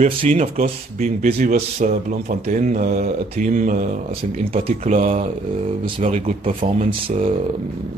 we have seen, of course, being busy with uh, Bloemfontein, uh, a team, uh, I think, in particular, uh, with very good performance uh,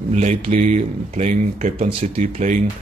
lately, playing Cape Town City, playing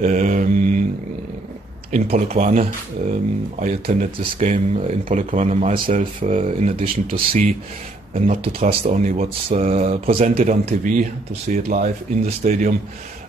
um, in Polokwane. Um, I attended this game in Polokwane myself, uh, in addition to see and not to trust only what's presented on TV, to see it live in the stadium.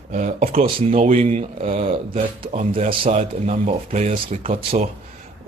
Of course, knowing that on their side, a number of players, Ricozzo,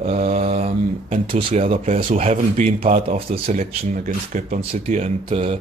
um, and two, three other players who haven't been part of the selection against Cape Town City and uh,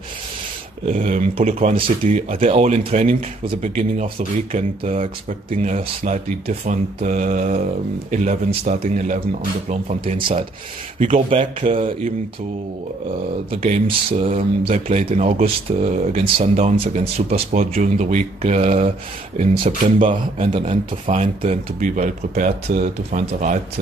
um, Polokwane City, uh, they're all in training for the beginning of the week and uh, expecting a slightly different uh, 11, starting 11 on the Bloemfontein side. We go back uh, even to uh, the games um, they played in August uh, against Sundowns, against Supersport during the week in September, and an end to find and to be well prepared to find the right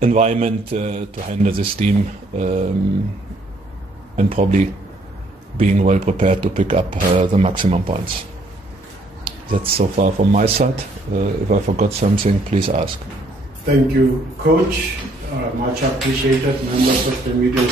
environment to handle this team um, and probably being well prepared to pick up uh, the maximum points. That's so far from my side. Uh, if I forgot something, please ask. Thank you, Coach. Uh, much appreciated, members of the media.